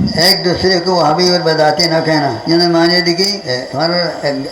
एक दूसरे को वहाबी और बदाते न कहना यानी माने दिखी तुम्हारा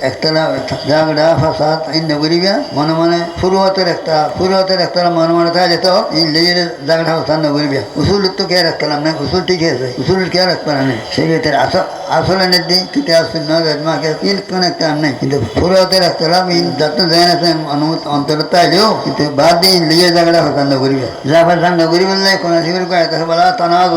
इख्तलाफ झगड़ा फसाद इन नगरी में मन माने फुरुअत रखता फुरुअत रखता मन मन था जैसे इन ले झगड़ा फसाद नगरी में उसूल तो क्या रखता हमने उसूल ठीक है उसूल क्या रख पा नहीं सही आसा असला नदी किती असतील न वेदमा केला कणक काम नाही। इथे पुरवते रस्त्याला मी जातो जाण्याचं अनुमत अंतरत आलो इथे बाद देईन लिये जागडा होता नगरीला जाफ़र सांग नगरी म्हणलं कोणाशी बरं काय कसं मला तणाव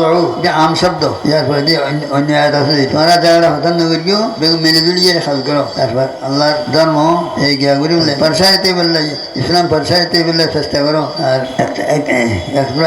जळू जे आम शब्द। या स्पर्धे अन्य आयत असू दे तुम्हाला जागडा होता नगरी घेऊ बेग मेले दिली जे खाल करो। त्यासवर अल्लाह धर्म हे घ्या गुरी म्हणले परसाय ते बोलला इस्लाम परसाय ते बोलला सस्त्या करो।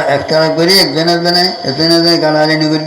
एकटा करी एक जणच जण आहे जणच जण काढा आले नगरी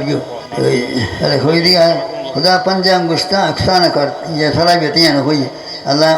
घेऊ হয়ে দিয়া खुदा पंजे अंगुश्ता अक्सा न कर ये सारा बेटी है ना कोई আল্লাহ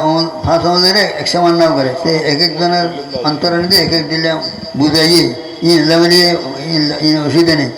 ফাঁস ধরে এক সমান নাও করে সে এক একজনের অন্তরণে দিয়ে এক এক দিলে বুঝাইয়ে ইন লেভেলিয়ে ইন অসুবিধা নেই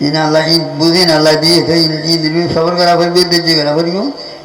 ইন আল্লাহ ইন বুঝিন আল্লাহ দিয়ে ইন দিবি সবর করা করবি দিচ্ছি করা করিব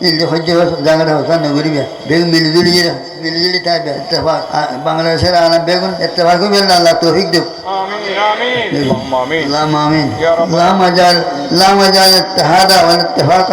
ইন সহ্য জায়গাটা হসা নগরিবে বেগুন মিলিজুলি যেটা মিলিজুলি তাই ইত্তেফাক বাংলাদেশের আনা বেগুন ইত্তেফাকও বেল আল্লাহ তৌফিক দেব آمين آمين اللهم آمين اللهم امين يا رب. اللهم اجعل اللهم اجعل الاتحاد والاتفاق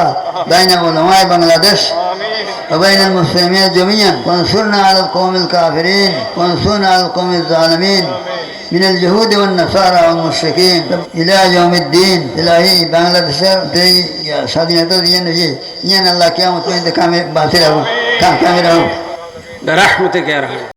بين علماء بنغلاديش آمين وبين المسلمين جميعا وانصرنا على القوم الكافرين وانصرنا على القوم الظالمين من اليهود والنصارى والمشركين إلى يوم الدين إلهي بنغلاديش دي স্বাধীনতা দিয়ে নিয়ে ইয়ে আল্লাহ কেমন কামে বাঁচিয়ে রাখুন কামে রাখুন برحمتك يا رحمن